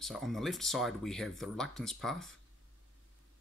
So on the left side we have the reluctance path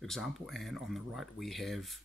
example and on the right we have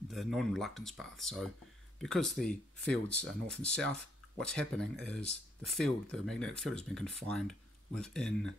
the non-reluctance path. So because the fields are north and south, what's happening is the field, the magnetic field has been confined within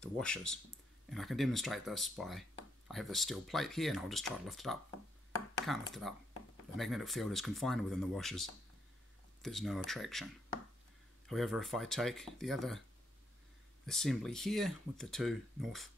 the washers. And I can demonstrate this by, I have this steel plate here and I'll just try to lift it up. Can't lift it up. The magnetic field is confined within the washers. There's no attraction. However, if I take the other assembly here with the two north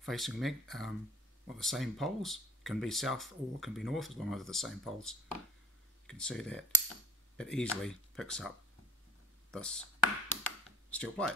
facing mag um, well, the same poles, can be south or can be north as long as they're the same poles, you can see that it easily picks up this steel plate.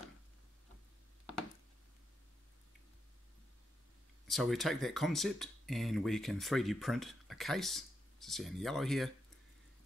So we take that concept and we can 3D print a case, as you see in yellow here,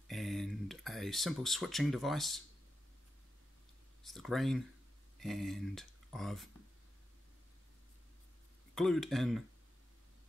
and a simple switching device. It's the green, and I've glued in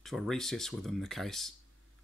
to a recess within the case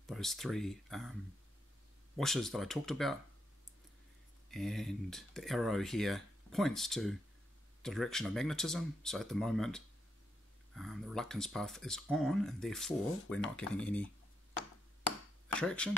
those three um, washers that I talked about, and the arrow here points to the direction of magnetism. So at the moment, um, the reluctance path is on and therefore we're not getting any attraction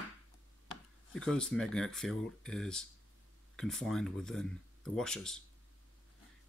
because the magnetic field is confined within the washers.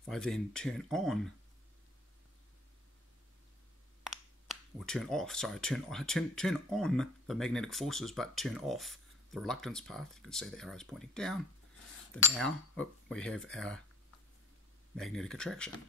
I then turn on or turn off, sorry, turn, turn, turn on the magnetic forces but turn off the reluctance path, you can see the arrows pointing down, then now oh, we have our magnetic attraction.